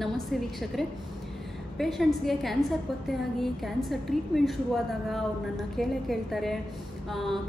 ನಮಸ್ತೆ ವೀಕ್ಷಕರೇ. ಪೇಷಂಟ್ಸ್ಗೆ ಕ್ಯಾನ್ಸರ್ ಪತ್ತೆಯಾಗಿ ಕ್ಯಾನ್ಸರ್ ಟ್ರೀಟ್ಮೆಂಟ್ ಶುರುವಾದಾಗ ಅವ್ರು ನನ್ನ ಕೇಳೇ ಕೇಳ್ತಾರೆ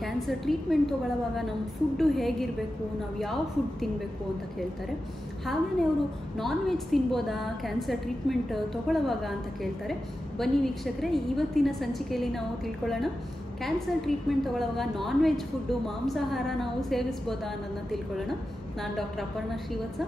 ಕ್ಯಾನ್ಸರ್ ಟ್ರೀಟ್ಮೆಂಟ್ ತೊಗೊಳ್ಳುವಾಗ ನಮ್ಮ ಫುಡ್ಡು ಹೇಗಿರಬೇಕು, ನಾವು ಯಾವ ಫುಡ್ ತಿನ್ನಬೇಕು ಅಂತ ಕೇಳ್ತಾರೆ. ಹಾಗೆಯೇ ಅವರು ನಾನ್ ವೆಜ್ ತಿನ್ಬೋದಾ ಕ್ಯಾನ್ಸರ್ ಟ್ರೀಟ್ಮೆಂಟ್ ತೊಗೊಳ್ಳುವಾಗ ಅಂತ ಕೇಳ್ತಾರೆ. ಬನ್ನಿ ವೀಕ್ಷಕರೇ, ಇವತ್ತಿನ ಸಂಚಿಕೆಯಲ್ಲಿ ನಾವು ತಿಳ್ಕೊಳ್ಳೋಣ. ಕ್ಯಾನ್ಸರ್ ಟ್ರೀಟ್ಮೆಂಟ್ ತೊಗೊಳ್ಳುವಾಗ ನಾನ್ ವೆಜ್ ಫುಡ್ಡು ಮಾಂಸಾಹಾರ ನಾವು ಸೇವಿಸ್ಬೋದಾ ಅನ್ನೋದನ್ನ ತಿಳ್ಕೊಳ್ಳೋಣ. ನಾನು ಡಾಕ್ಟರ್ ಅಪರ್ಣ ಶ್ರೀವತ್ಸ.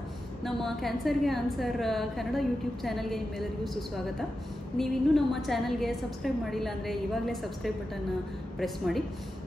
ನಮ್ಮ ಕ್ಯಾನ್ಸರ್ಗೆ ಆನ್ಸರ್ ಕನ್ನಡ ಯೂಟ್ಯೂಬ್ ಚಾನಲ್ಗೆ ನಿಮ್ಮೆಲ್ಲರಿಗೂ ಸುಸ್ವಾಗತ. ನೀವಿನ್ನೂ ನಮ್ಮ ಚಾನಲ್ಗೆ ಸಬ್ಸ್ಕ್ರೈಬ್ ಮಾಡಿಲ್ಲ ಅಂದರೆ ಇವಾಗಲೇ ಸಬ್ಸ್ಕ್ರೈಬ್ ಬಟನ್ನ ಪ್ರೆಸ್ ಮಾಡಿ.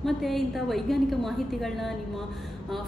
ಮತ್ತು ಇಂಥ ವೈಜ್ಞಾನಿಕ ಮಾಹಿತಿಗಳನ್ನ ನಿಮ್ಮ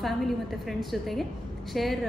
ಫ್ಯಾಮಿಲಿ ಮತ್ತು ಫ್ರೆಂಡ್ಸ್ ಜೊತೆಗೆ ಶೇರ್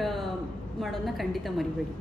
ಮಾಡೋದನ್ನ ಖಂಡಿತ ಮರಿಬೇಡಿ.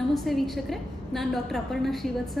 ನಮಸ್ತೆ ವೀಕ್ಷಕರೇ, ನಾನು ಡಾಕ್ಟರ್ ಅಪರ್ಣ ಶ್ರೀವತ್ಸ.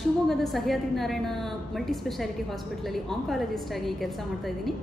ಶಿವಮೊಗ್ಗದ ಸಹ್ಯಾದ್ರಿ ನಾರಾಯಣ ಮಲ್ಟಿ ಸ್ಪೆಷಾಲಿಟಿ ಹಾಸ್ಪಿಟ್ಲಲ್ಲಿ ಆಂಕಾಲಜಿಸ್ಟ್ ಆಗಿ ಕೆಲಸ ಮಾಡ್ತಾ ಇದ್ದೀನಿ.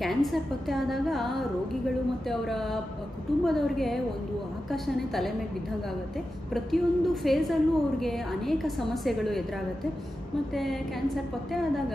ಕ್ಯಾನ್ಸರ್ ಪತ್ತೆ ಆದಾಗ ರೋಗಿಗಳು ಮತ್ತು ಅವರ ಕುಟುಂಬದವ್ರಿಗೆ ಒಂದು ಆಕಾಶನೇ ತಲೆ ಮೇಲೆ ಬಿದ್ದಂಗೆ ಆಗುತ್ತೆ. ಪ್ರತಿಯೊಂದು ಫೇಸಲ್ಲೂ ಅವ್ರಿಗೆ ಅನೇಕ ಸಮಸ್ಯೆಗಳು ಎದುರಾಗುತ್ತೆ. ಮತ್ತು ಕ್ಯಾನ್ಸರ್ ಪತ್ತೆ ಆದಾಗ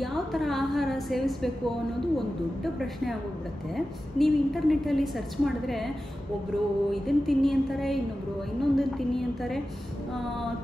ಯಾವ ಥರ ಆಹಾರ ಸೇವಿಸಬೇಕು ಅನ್ನೋದು ಒಂದು ದೊಡ್ಡ ಪ್ರಶ್ನೆ ಆಗೋಗ್ಬಿಡುತ್ತೆ. ನೀವು ಇಂಟರ್ನೆಟ್ಟಲ್ಲಿ ಸರ್ಚ್ ಮಾಡಿದ್ರೆ ಒಬ್ಬರು ಇದನ್ನು ತಿನ್ನಿ ಅಂತಾರೆ ಇನ್ನೊಬ್ಬರು ಇನ್ನೊಂದನ್ನು ತಿನ್ನಿ ಅಂತಾರೆ.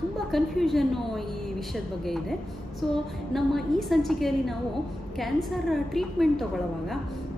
ತುಂಬ ಕನ್ಫ್ಯೂಷನ್ನು ಈ ವಿಷಯದ ಬಗ್ಗೆ ಇದೆ. ಸೊ ನಮ್ಮ ಈ ಸಂಚಿಕೆಯಲ್ಲಿ ನಾವು ಕ್ಯಾನ್ಸರ್ ಟ್ರೀಟ್ಮೆಂಟ್ ತೊಗೊಳ್ಳುವಾಗ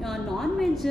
ನಾನ್ ವೆಜ್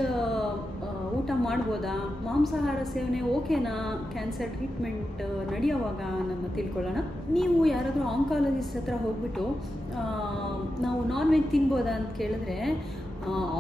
ಊಟ ಮಾಡ್ಬೋದಾ? ಮಾಂಸಾಹಾರ ಸೇವನೆ ಓಕೆನಾ? ಕ್ಯಾನ್ಸರ್ ಟ್ರೀಟ್ಮೆಂಟ್ ನಡೆಯುವಾಗ ನಮ್ಮ ತಿಳ್ಕೊಳ್ಳೋಣ. ನೀವು ಯಾರಾದರೂ ಆಂಕಾಲಜಿಸ್ಟ್ ಹತ್ರ ಹೋಗ್ಬಿಟ್ಟು ನಾವು ನಾನ್ ವೆಜ್ ತಿನ್ಬೋದಾ ಅಂತ ಕೇಳಿದ್ರೆ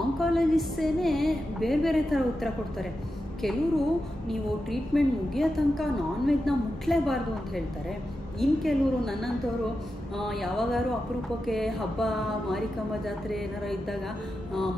ಆಂಕಾಲಜಿಸ್ಟೇ ಬೇರೆ ಬೇರೆ ಥರ ಉತ್ತರ ಕೊಡ್ತಾರೆ. ಕೆಲವರು ನೀವು ಟ್ರೀಟ್ಮೆಂಟ್ ಮುಗಿಯೋ ತನಕ ನಾನ್ ವೆಜ್ನ ಮುಟ್ಲೇಬಾರ್ದು ಅಂತ ಹೇಳ್ತಾರೆ. ಇನ್ನು ಕೆಲವರು ನನ್ನಂಥವ್ರು ಯಾವಾಗಾದ್ರು ಅಪರೂಪಕ್ಕೆ ಹಬ್ಬ, ಮಾರಿಕಂಬ ಜಾತ್ರೆ ಏನಾರು ಇದ್ದಾಗ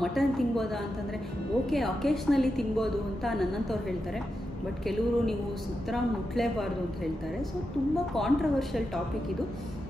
ಮಟನ್ ತಿನ್ಬೋದಾ ಅಂತಂದರೆ, ಓಕೆ ಅಕೇಶ್ನಲ್ಲಿ ತಿನ್ಬೋದು ಅಂತ ನನ್ನಂಥವ್ರು ಹೇಳ್ತಾರೆ. ಬಟ್ ಕೆಲವರು ನೀವು ಸುತ್ತರ ಮುಟ್ಲೇಬಾರ್ದು ಅಂತ ಹೇಳ್ತಾರೆ. ಸೊ ತುಂಬ ಕಾಂಟ್ರವರ್ಷಿಯಲ್ ಟಾಪಿಕ್ ಇದು.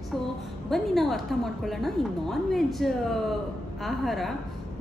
ಸೊ ಬನ್ನಿ ನಾವು ಅರ್ಥ ಮಾಡ್ಕೊಳ್ಳೋಣ. ಈ ನಾನ್ ವೆಜ್ ಆಹಾರ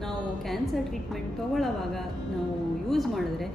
ನಾವು ಕ್ಯಾನ್ಸರ್ ಟ್ರೀಟ್ಮೆಂಟ್ ತೊಗೊಳ್ಳೋವಾಗ ನಾವು ಯೂಸ್ ಮಾಡಿದ್ರೆ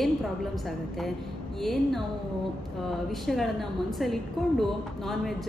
ಏನು ಪ್ರಾಬ್ಲಮ್ಸ್ ಆಗುತ್ತೆ? ಏನು ನಾವು ವಿಷಯಗಳನ್ನು ಮನಸ್ಸಲ್ಲಿ ಇಟ್ಕೊಂಡು ನಾನ್ ವೆಜ್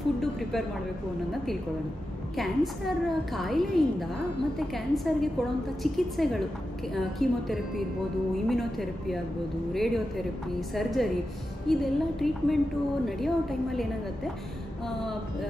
ಫುಡ್ಡು ಪ್ರಿಪೇರ್ ಮಾಡಬೇಕು ಅನ್ನೋದನ್ನ ತಿಳ್ಕೊಳ್ಳೋಣ. ಕ್ಯಾನ್ಸರ್ ಕಾಯಿಲೆಯಿಂದ ಮತ್ತು ಕ್ಯಾನ್ಸರ್ಗೆ ಕೊಡುವಂಥ ಚಿಕಿತ್ಸೆಗಳು ಕೀಮೊಥೆರಪಿ ಇರ್ಬೋದು ಇಮ್ಯುನೋಥೆರಪಿ ಆಗ್ಬೋದು ರೇಡಿಯೋಥೆರಪಿ ಸರ್ಜರಿ ಇದೆಲ್ಲ ಟ್ರೀಟ್ಮೆಂಟು ನಡೆಯೋ ಟೈಮಲ್ಲಿ ಏನಾಗುತ್ತೆ?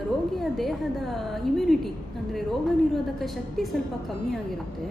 ರೋಗಿಯ ದೇಹದ ಇಮ್ಯುನಿಟಿ ಅಂದರೆ ರೋಗ ನಿರೋಧಕ ಶಕ್ತಿ ಸ್ವಲ್ಪ ಕಮ್ಮಿ ಆಗಿರುತ್ತೆ.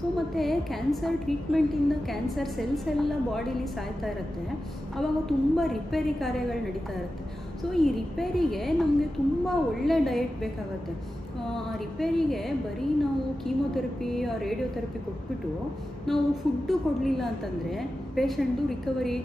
ಸೊ ಮತ್ತು ಕ್ಯಾನ್ಸರ್ ಟ್ರೀಟ್ಮೆಂಟಿಂದ ಕ್ಯಾನ್ಸರ್ ಸೆಲ್ಸ್ ಎಲ್ಲ ಬಾಡಿಲಿ ಸಾಯ್ತಾ ಇರುತ್ತೆ. ಆವಾಗ ತುಂಬ ರಿಪೇರಿ ಕಾರ್ಯಗಳು ನಡೀತಾ ಇರುತ್ತೆ. ಸೊ ಈ ರಿಪೇರಿಗೆ ನಮಗೆ ತುಂಬ ಒಳ್ಳೆ ಡಯಟ್ ಬೇಕಾಗುತ್ತೆ. ಆ ರಿಪೇರಿಗೆ ಬರೀ ನಾವು ಕೀಮೊಥೆರಪಿ ರೇಡಿಯೋಥೆರಪಿ ಕೊಟ್ಬಿಟ್ಟು ನಾವು ಫುಡ್ಡು ಕೊಡಲಿಲ್ಲ ಅಂತಂದರೆ ಪೇಷಂಟು ರಿಕವರಿ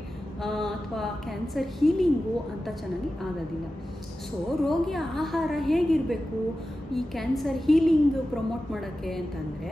ಅಥವಾ ಕ್ಯಾನ್ಸರ್ ಹೀಲಿಂಗು ಅಂತ ಚೆನ್ನಾಗಿ ಆಗೋದಿಲ್ಲ. ಸೊ ರೋಗಿಯ ಆಹಾರ ಹೇಗಿರಬೇಕು? ಈ ಕ್ಯಾನ್ಸರ್ ಹೀಲಿಂಗ್ ಪ್ರಮೋಟ್ ಮಾಡೋಕ್ಕೆ ಅಂತಂದರೆ,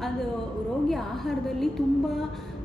ಅದು ರೋಗಿಯ ಆಹಾರದಲ್ಲಿ ತುಂಬ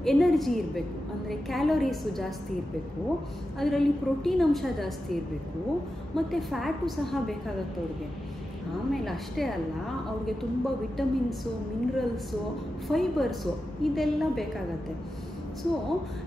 ಎನರ್ಜಿ ಇರಬೇಕು. ಅಂದರೆ ಕ್ಯಾಲೋರೀಸು ಜಾಸ್ತಿ ಇರಬೇಕು. ಅದರಲ್ಲಿ ಪ್ರೋಟೀನ್ ಅಂಶ ಜಾಸ್ತಿ ಇರಬೇಕು. ಮತ್ತು ಫ್ಯಾಟು ಸಹ ಬೇಕಾಗತ್ತೆ ಅವ್ರಿಗೆ. ಆಮೇಲೆ ಅಷ್ಟೇ ಅಲ್ಲ, ಅವ್ರಿಗೆ ತುಂಬ ವಿಟಮಿನ್ಸು ಮಿನರಲ್ಸು ಫೈಬರ್ಸು ಇದೆಲ್ಲ ಬೇಕಾಗತ್ತೆ. ಸೊ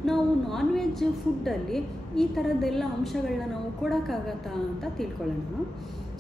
ನಾವು ನಾನ್ ವೆಜ್ ಫುಡ್ಡಲ್ಲಿ ಈ ಥರದ್ದೆಲ್ಲ ಅಂಶಗಳನ್ನ ನಾವು ಕೊಡೋಕ್ಕಾಗತ್ತಾ ಅಂತ ತಿಳ್ಕೊಳ್ಳೋಣ.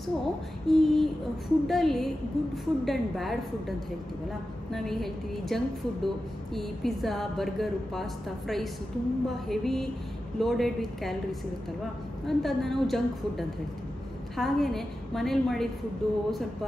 ಸೊ ಈ ಫುಡ್ಡಲ್ಲಿ good food and bad food ಅಂತ ಹೇಳ್ತೀವಲ್ಲ ನಾವೀಗ ಹೇಳ್ತೀವಿ ಜಂಕ್ ಫುಡ್ಡು ಈ ಪಿಜ್ಜಾ ಬರ್ಗರು ಪಾಸ್ತಾ ಫ್ರೈಸು ತುಂಬ ಹೆವಿ ಲೋಡೆಡ್ ವಿತ್ ಕ್ಯಾಲರೀಸ್ ಇರುತ್ತಲ್ವ? ಅಂಥದ್ದನ್ನ ನಾವು ಜಂಕ್ ಫುಡ್ ಅಂತ ಹೇಳ್ತೀವಿ. ಹಾಗೆಯೇ ಮನೇಲಿ ಮಾಡಿದ ಫುಡ್ಡು ಸ್ವಲ್ಪ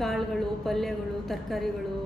ಕಾಳುಗಳು, ಪಲ್ಯಗಳು, ತರಕಾರಿಗಳು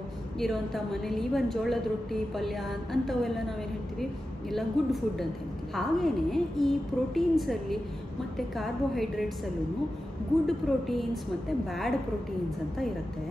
ಇರೋವಂಥ ಮನೇಲಿ ಈವನ್ ಜೋಳದ ರೊಟ್ಟಿ, ಪಲ್ಯ ಅಂಥವೆಲ್ಲ ನಾವೇನು ಹೇಳ್ತೀವಿ? ಎಲ್ಲ ಗುಡ್ ಫುಡ್ ಅಂತ ಹೇಳ್ತೀವಿ. ಹಾಗೆಯೇ ಈ ಪ್ರೋಟೀನ್ಸಲ್ಲಿ ಮತ್ತು ಕಾರ್ಬೋಹೈಡ್ರೇಟ್ಸಲ್ಲೂ ಗುಡ್ ಪ್ರೋಟೀನ್ಸ್ ಮತ್ತು ಬ್ಯಾಡ್ ಪ್ರೋಟೀನ್ಸ್ ಅಂತ ಇರುತ್ತೆ.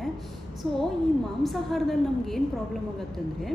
ಸೊ ಈ ಮಾಂಸಾಹಾರದಲ್ಲಿ ನಮ್ಗೆ ಏನು ಪ್ರಾಬ್ಲಮ್ ಆಗುತ್ತೆ ಅಂದರೆ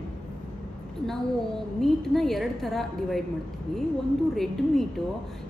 ನಾವು ಮೀಟನ್ನ ಎರಡು ಥರ ಡಿವೈಡ್ ಮಾಡ್ತೀವಿ. ಒಂದು ರೆಡ್ ಮೀಟು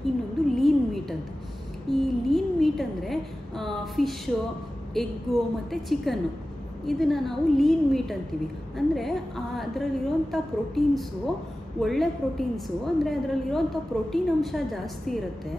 ಇನ್ನೊಂದು ಲೀನ್ ಮೀಟ್ ಅಂತ. ಈ ಲೀನ್ ಮೀಟ್ ಅಂದರೆ ಫಿಶ್ಶು ಎಗ್ಗು ಮತ್ತು ಚಿಕನ್ನು ಇದನ್ನು ನಾವು ಲೀನ್ ಮೀಟ್ ಅಂತೀವಿ. ಅಂದರೆ ಅದರಲ್ಲಿರುವಂಥ ಪ್ರೋಟೀನ್ಸು ಒಳ್ಳೆ ಪ್ರೋಟೀನ್ಸು ಅಂದರೆ ಅದರಲ್ಲಿರುವಂಥ ಪ್ರೋಟೀನ್ ಅಂಶ ಜಾಸ್ತಿ ಇರುತ್ತೆ,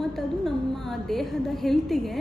ಮತ್ತು ಅದು ನಮ್ಮ ದೇಹದ ಹೆಲ್ತಿಗೆ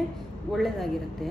ಒಳ್ಳೆಯದಾಗಿರುತ್ತೆ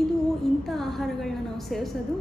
ಇದು ಇಂಥ ಆಹಾರಗಳನ್ನ ನಾವು ಸೇವಿಸೋದು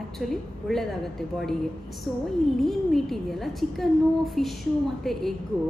ಆ್ಯಕ್ಚುಲಿ ಒಳ್ಳೆಯದಾಗತ್ತೆ ಬಾಡಿಗೆ ಸೊ ಈ ಲೀನ್ ಮೀಟ್ ಇದೆಯಲ್ಲ ಚಿಕನ್ನು ಫಿಶ್ಶು ಮತ್ತು ಎಗ್ಗು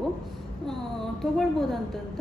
ತೊಗೊಳ್ಬೋದಂತಂತ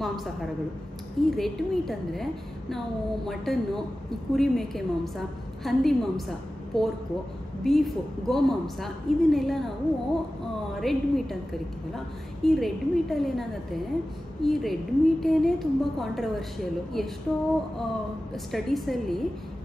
ಮಾಂಸಾಹಾರಗಳು. ಈ ರೆಡ್ ಮೀಟ್ ಅಂದರೆ ನಾವು ಮಟನ್ನು ಕುರಿ ಮೇಕೆ ಮಾಂಸ ಹಂದಿ ಮಾಂಸ ಪೋರ್ಕು ಬೀಫು ಗೋಮಾಂಸ, ಇದನ್ನೆಲ್ಲ ನಾವು ರೆಡ್ ಮೀಟ್ ಅಂತ ಕರಿತೀವಲ್ಲ, ಈ ರೆಡ್ ಮೀಟಲ್ಲಿ ಏನಾಗುತ್ತೆ, ಈ ರೆಡ್ ಮೀಟೇನೇ ತುಂಬ ಕಾಂಟ್ರವರ್ಷಿಯಲು ಎಷ್ಟೋ ಸ್ಟಡೀಸಲ್ಲಿ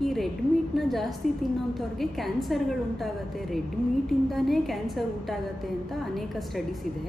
ಈ ರೆಡ್ ಮೀಟ್ನ ಜಾಸ್ತಿ ತಿನ್ನೋಂಥವ್ರಿಗೆ ಕ್ಯಾನ್ಸರ್ಗಳು ಉಂಟಾಗತ್ತೆ ರೆಡ್ ಮೀಟಿಂದನೇ ಕ್ಯಾನ್ಸರ್ ಉಂಟಾಗತ್ತೆ ಅಂತ ಅನೇಕ ಸ್ಟಡೀಸ್ ಇದೆ.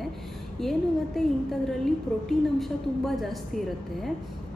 ಏನಾಗುತ್ತೆ, ಇಂಥದ್ರಲ್ಲಿ ಪ್ರೋಟೀನ್ ಅಂಶ ತುಂಬ ಜಾಸ್ತಿ ಇರುತ್ತೆ.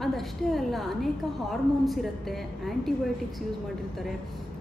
ಅದಷ್ಟೇ ಅಲ್ಲ, ಅನೇಕ ಹಾರ್ಮೋನ್ಸ್ ಇರುತ್ತೆ ಆ್ಯಂಟಿಬಯೋಟಿಕ್ಸ್ ಯೂಸ್ ಮಾಡಿರ್ತಾರೆ.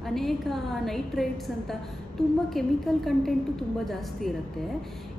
ಅನೇಕ ನೈಟ್ರೇಟ್ಸ್ ಅಂತ ತುಂಬ ಕೆಮಿಕಲ್ ಕಂಟೆಂಟು ತುಂಬ ಜಾಸ್ತಿ ಇರುತ್ತೆ.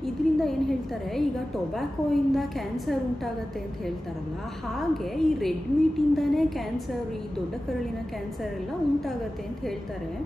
ಇದರಿಂದ ಏನು ಹೇಳ್ತಾರೆ, ಈಗ ಟೊಬ್ಯಾಕೋಯಿಂದ ಕ್ಯಾನ್ಸರ್ ಉಂಟಾಗತ್ತೆ ಅಂತ ಹೇಳ್ತಾರಲ್ಲ, ಹಾಗೆ ಈ ರೆಡ್ ಮೀಟಿಂದನೇ ಕ್ಯಾನ್ಸರ್, ಈ ದೊಡ್ಡ ಕರುಳಿನ ಕ್ಯಾನ್ಸರ್ ಎಲ್ಲ ಉಂಟಾಗತ್ತೆ ಅಂತ ಹೇಳ್ತಾರೆ.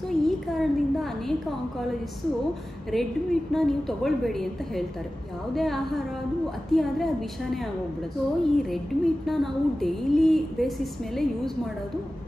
ಸೊ, ಈ ಕಾರಣದಿಂದ ಅನೇಕ ಆಂಕಾಲಜಿಸ್ಟು ರೆಡ್ ಮೀಟ್ನ ನೀವು ತಗೊಳ್ಬೇಡಿ ಅಂತ ಹೇಳ್ತಾರೆ. ಯಾವುದೇ ಆಹಾರ ಅದು ಅತಿ ಆದರೆ ಅದು ವಿಷಾನೇ ಆಗೋಗ್ಬಿಡುತ್ತೆ. ಸೊ ಈ ರೆಡ್ ಮೀಟ್ನ ನಾವು ಡೈಲಿ ಬೇಸಿಸ್ ಮೇಲೆ ಯೂಸ್ ಮಾಡೋದು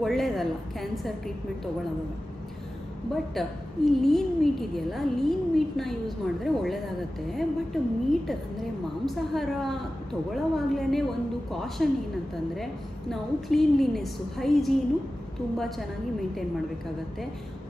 ಒಳ್ಳೆಯದಲ್ಲ ಕ್ಯಾನ್ಸರ್ ಟ್ರೀಟ್ಮೆಂಟ್ ತೊಗೊಳ್ಳೋವಾಗ ಬಟ್ ಈ ಲೀನ್ ಮೀಟ್ ಇದೆಯಲ್ಲ ಲೀನ್ ಮೀಟ್ನ ಯೂಸ್ ಮಾಡಿದ್ರೆ ಒಳ್ಳೆಯದಾಗತ್ತೆ ಬಟ್ ಮೀಟ್ ಅಂದರೆ ಮಾಂಸಾಹಾರ ತೊಗೊಳ್ಳೋವಾಗಲೇ ಒಂದು ಕಾಷನ್ ಏನಂತಂದರೆ, ನಾವು ಕ್ಲೀನ್ಲಿನೆಸ್ಸು ಹೈಜೀನು ತುಂಬ ಚೆನ್ನಾಗಿ ಮೇಂಟೈನ್ ಮಾಡಬೇಕಾಗತ್ತೆ.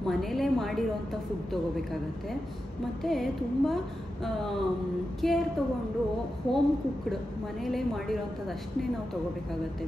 ಮನೇಲೇ ಮಾಡಿರೋಂಥ ಫುಡ್ ತೊಗೋಬೇಕಾಗತ್ತೆ. ಮತ್ತು ತುಂಬ ಕೇರ್ ತೊಗೊಂಡು ಹೋಮ್ ಕುಕ್ಡ್ ಮನೇಲೇ ಮಾಡಿರೋಂಥದ್ದು ಅಷ್ಟನ್ನೇ ನಾವು ತೊಗೋಬೇಕಾಗತ್ತೆ.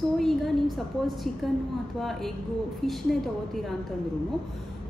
ಸೊ ಈಗ ನೀವು ಸಪೋಸ್ ಚಿಕನ್ನು ಅಥವಾ ಎಗ್ಗು ಫಿಶ್ನೇ ತೊಗೋತೀರಾ ಅಂತಂದ್ರೂ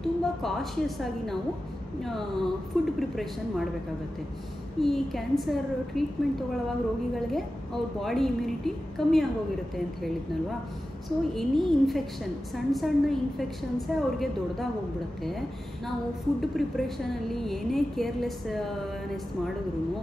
ತುಂಬ ಕಾಶಿಯಸ್ ಆಗಿ ನಾವು ಫುಡ್ ಪ್ರಿಪ್ರೇಷನ್ ಮಾಡಬೇಕಾಗತ್ತೆ. ಈ ಕ್ಯಾನ್ಸರ್ ಟ್ರೀಟ್ಮೆಂಟ್ ತೊಗೊಳ್ಳೋವಾಗ ರೋಗಿಗಳಿಗೆ ಅವ್ರ ಬಾಡಿ ಇಮ್ಯುನಿಟಿ ಕಮ್ಮಿ ಆಗೋಗಿರುತ್ತೆ ಅಂತ ಹೇಳಿದ್ನಲ್ವ? ಸೊ ಎನಿ ಇನ್ಫೆಕ್ಷನ್ ಸಣ್ಣ ಸಣ್ಣ ಇನ್ಫೆಕ್ಷನ್ಸೇ ಅವ್ರಿಗೆ ದೊಡ್ಡದಾಗಿ ಹೋಗ್ಬಿಡುತ್ತೆ. ನಾವು ಫುಡ್ ಪ್ರಿಪ್ರೇಷನಲ್ಲಿ ಏನೇ ಕೇರ್ಲೆಸ್ನೆಸ್ ಮಾಡಿದ್ರೂ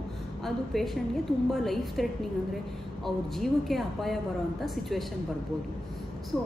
ಅದು ಪೇಷಂಟ್ಗೆ ತುಂಬ ಲೈಫ್ ಥ್ರೆಟ್ನಿಂಗ್ ಅಂದರೆ ಅವ್ರ ಜೀವಕ್ಕೆ ಅಪಾಯ ಬರೋವಂಥ ಸಿಚುವೇಶನ್ ಬರ್ಬೋದು. ಸೊ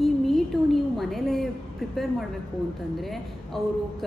ಈ ಮೀಟು ನೀವು ಮನೇಲೇ ಪ್ರಿಪೇರ್ ಮಾಡಬೇಕು ಅಂತಂದರೆ ಅವರು ಕ,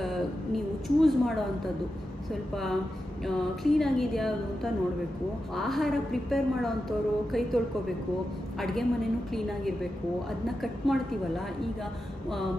ನೀವು ಚೂಸ್ ಮಾಡೋ ಅಂಥದ್ದು. ಸ್ವಲ್ಪ ಕ್ಲೀನಾಗಿದೆಯಾ ಅಂತ ನೋಡಬೇಕು. ಆಹಾರ ಪ್ರಿಪೇರ್ ಮಾಡೋ ಅಂಥವ್ರು ಕೈ ತೊಳ್ಕೊಬೇಕು. ಅಡುಗೆ ಮನೆಯೂ ಕ್ಲೀನಾಗಿರಬೇಕು ಅದನ್ನ ಕಟ್ ಮಾಡ್ತೀವಲ್ಲ, ಈಗ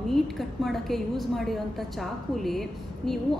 ಮೀಟ್ ಕಟ್ ಮಾಡೋಕ್ಕೆ ಯೂಸ್ ಮಾಡಿರೋಂಥ ಚಾಕುಲಿ ನೀವು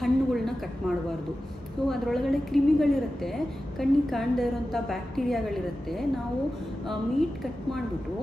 ಹಣ್ಣುಗಳನ್ನ ಕಟ್ ಮಾಡಬಾರ್ದು. ಸೊ ಅದರೊಳಗಡೆ ಕ್ರಿಮಿಗಳಿರುತ್ತೆ ಕಣ್ಣಿಗೆ ಕಾಣದೇ ಇರೋಂಥ ಬ್ಯಾಕ್ಟೀರಿಯಾಗಳಿರುತ್ತೆ ನಾವು ಮೀಟ್ ಕಟ್ ಮಾಡಿಬಿಟ್ಟು,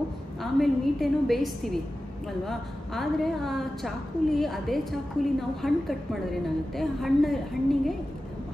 ಆಮೇಲೆ ಮೀಟೇನೋ ಬೇಯಿಸ್ತೀವಿ. ಅಲ್ವಾ? ಆದರೆ ಆ ಚಾಕುಲಿ, ಅದೇ ಚಾಕುಲಿ ನಾವು ಹಣ್ಣು ಕಟ್ ಮಾಡಿದ್ರೆ ಏನಾಗುತ್ತೆ? ಹಣ್ಣು, ಹಣ್ಣಿಗೆ,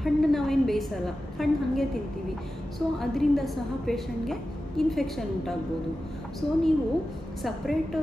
ಹಣ್ಣು ನಾವೇನು ಬೇಯಿಸಲ್ಲ. ಹಣ್ಣು ಹಾಗೆ ತಿಂತೀವಿ. ಸೊ ಅದರಿಂದ ಸಹ ಪೇಷಂಟ್ಗೆ ಇನ್ಫೆಕ್ಷನ್ ಉಂಟಾಗ್ಬೋದು. ಸೊ ನೀವು ಸಪ್ರೇಟ್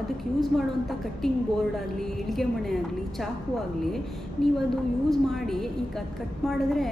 ಅದಕ್ಕೆ ಯೂಸ್ ಮಾಡುವಂಥ ಕಟ್ಟಿಂಗ್ ಬೋರ್ಡ್ ಆಗಲಿ, ಇಳಿಗೆ ಮಣೆ ಆಗಲಿ, ಚಾಕು ಆಗಲಿ, ನೀವು ಅದು ಯೂಸ್ ಮಾಡಿ, ಈಗ ಅದು ಕಟ್ ಮಾಡಿದ್ರೆ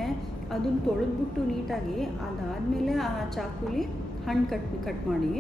ಅದನ್ನು ತೊಳೆದ್ಬಿಟ್ಟು ನೀಟಾಗಿ ಅದಾದಮೇಲೆ ಆ ಚಾಕುಲಿ ಹಣ್ಣು ಕಟ್ ಕಟ್ ಮಾಡಿ,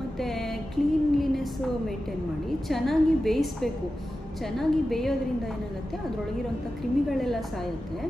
ಮತ್ತು ಕ್ಲೀನ್ಲಿನೆಸ್ಸು ಮೇಂಟೈನ್ ಮಾಡಿ, ಚೆನ್ನಾಗಿ ಬೇಯಿಸ್ಬೇಕು. ಚೆನ್ನಾಗಿ ಬೇಯೋದ್ರಿಂದ ಏನಾಗುತ್ತೆ? ಅದರೊಳಗಿರೋಂಥ ಕ್ರಿಮಿಗಳೆಲ್ಲ ಸಾಯುತ್ತೆ.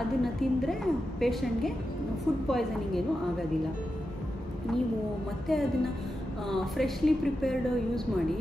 ಅದನ್ನು ತಿಂದರೆ ಪೇಷಂಟ್ಗೆ ಫುಡ್ ಪಾಯ್ಸನಿಂಗ್ ಏನೂ ಆಗೋದಿಲ್ಲ. ನೀವು ಮತ್ತೆ ಅದನ್ನು ಫ್ರೆಶ್ಲಿ ಪ್ರಿಪೇರ್ಡ್ ಯೂಸ್ ಮಾಡಿ,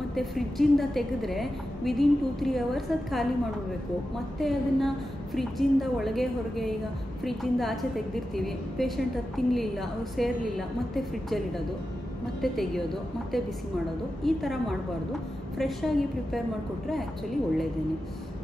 ಮತ್ತು ಫ್ರಿಜ್ಜಿಂದ ತೆಗೆದ್ರೆ ವಿದಿನ್ ಟೂ ತ್ರೀ ಅವರ್ಸ್ ಅದು ಖಾಲಿ ಮಾಡಿಬಿಡ್ಬೇಕು. ಮತ್ತು ಅದನ್ನು ಫ್ರಿಜ್ಜಿಂದ ಒಳಗೆ, ಹೊರಗೆ ಈಗ ಫ್ರಿಜ್ಜಿಂದ ಆಚೆ ತೆಗೆದಿರ್ತೀವಿ. ಪೇಷಂಟ್ ಅದು ತಿನ್ನಲಿಲ್ಲ ಅವ್ರು ಸೇರಲಿಲ್ಲ, ಮತ್ತೆ ಫ್ರಿಜ್ಜಲ್ಲಿಡೋದು ಮತ್ತೆ ತೆಗೆಯೋದು, ಮತ್ತೆ ಬಿಸಿ ಮಾಡೋದು, ಈ ಥರ ಮಾಡಬಾರ್ದು. ಫ್ರೆಶ್ ಆಗಿ ಪ್ರಿಪೇರ್ ಮಾಡಿಕೊಟ್ರೆ ಆ್ಯಕ್ಚುಲಿ ಒಳ್ಳೆಯದೇನೆ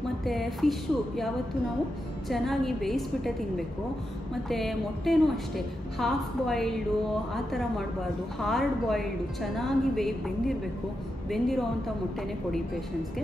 ಮತ್ತು ಫಿಶ್ಶು ಯಾವತ್ತೂ ನಾವು ಚೆನ್ನಾಗಿ ಬೇಯಿಸ್ಬಿಟ್ಟೆ ತಿನ್ನಬೇಕು ಮತ್ತು ಮೊಟ್ಟೆನೂ ಅಷ್ಟೇ ಹಾಫ್ ಬಾಯಿಲ್ಡು ಆ ಥರ ಮಾಡಬಾರ್ದು. ಹಾರ್ಡ್ ಬಾಯಿಲ್ಡು ಚೆನ್ನಾಗಿ ಬೇಯ್, ಬೆಂದಿರಬೇಕು. ಬೆಂದಿರೋ ಅಂಥ ಮೊಟ್ಟೆನೇ ಕೊಡಿ ಪೇಷಂಟ್ಸ್ಗೆ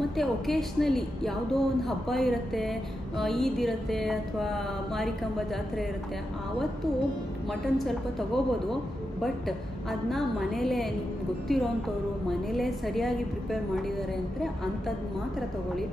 ಮತ್ತು ಒಕೇಶ್ನಲಿ ಯಾವುದೋ ಒಂದು ಹಬ್ಬ ಇರುತ್ತೆ ಈದ್ ಇರುತ್ತೆ, ಅಥವಾ ಮಾರಿಕಂಬ ಜಾತ್ರೆ ಇರುತ್ತೆ, ಆವತ್ತು ಮಟನ್ ಸ್ವಲ್ಪ ತಗೋಬೋದು, ಬಟ್ ಅದನ್ನ ಮನೇಲೇ ನಿಮ್ಗೆ ಗೊತ್ತಿರೋ ಅಂಥವ್ರು ಮನೇಲೇ ಸರಿಯಾಗಿ ಪ್ರಿಪೇರ್ ಮಾಡಿದ್ದಾರೆ ಅಂದರೆ ಅಂಥದ್ದು ಮಾತ್ರ ತಗೊಳ್ಳಿ.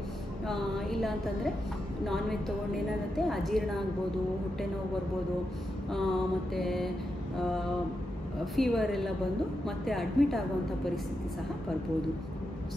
ಇಲ್ಲ ಅಂತಂದರೆ ನಾನ್ ವೆಜ್ ತೊಗೊಂಡು ಏನಾಗುತ್ತೆ, ಅಜೀರ್ಣ ಆಗ್ಬೋದು, ಹೊಟ್ಟೆ ನೋವು ಬರ್ಬೋದು ಮತ್ತು ಫೀವರ್ ಎಲ್ಲ ಬಂದು ಮತ್ತೆ ಅಡ್ಮಿಟ್ ಆಗುವಂಥ ಪರಿಸ್ಥಿತಿ ಸಹ ಬರ್ಬೋದು.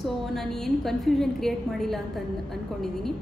ಸೊ ನಾನು ಏನು ಕನ್ಫ್ಯೂಷನ್ ಕ್ರಿಯೇಟ್ ಮಾಡಿಲ್ಲ ಅಂತ ಅನ್ ಅಂದ್ಕೊಂಡಿದ್ದೀನಿ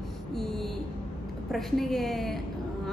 ಈ ಪ್ರಶ್ನೆಗೆ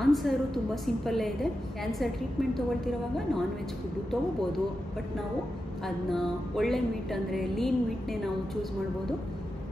ಆನ್ಸರು ತುಂಬ ಸಿಂಪಲ್ಲೇ ಇದೆ. ಕ್ಯಾನ್ಸರ್ ಟ್ರೀಟ್ಮೆಂಟ್ ತೊಗೊಳ್ತಿರುವಾಗ ನಾನ್ ವೆಜ್ ಫುಡ್ಡು ತೊಗೋಬೋದು. ಬಟ್ ನಾವು ಅದನ್ನ ಒಳ್ಳೆ ಮೀಟ್ ಅಂದರೆ ಲೀನ್ ಮೀಟ್ನೇ ನಾವು ಚೂಸ್ ಮಾಡ್ಬೋದು.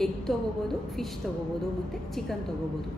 ಎಗ್ ತೊಗೋಬೋದು, ಫಿಶ್ ತೊಗೋಬೋದು ಮತ್ತು ಚಿಕನ್ ತೊಗೋಬೋದು.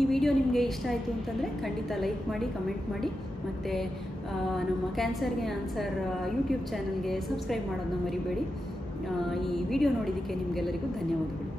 ಈ ವಿಡಿಯೋ ನಿಮಗೆ ಇಷ್ಟ ಆಯಿತು ಅಂತಂದರೆ ಖಂಡಿತ ಲೈಕ್ ಮಾಡಿ, ಕಮೆಂಟ್ ಮಾಡಿ ಮತ್ತು ನಮ್ಮ ಕ್ಯಾನ್ಸರ್ಗೆ ಆನ್ಸರ್ ಯೂಟ್ಯೂಬ್ ಚಾನಲ್ಗೆ ಸಬ್ಸ್ಕ್ರೈಬ್ ಮಾಡೋದನ್ನ ಮರಿಬೇಡಿ. ಈ ವಿಡಿಯೋ ನೋಡಿದ್ದಕ್ಕೆ ನಿಮಗೆಲ್ಲರಿಗೂ ಧನ್ಯವಾದಗಳು.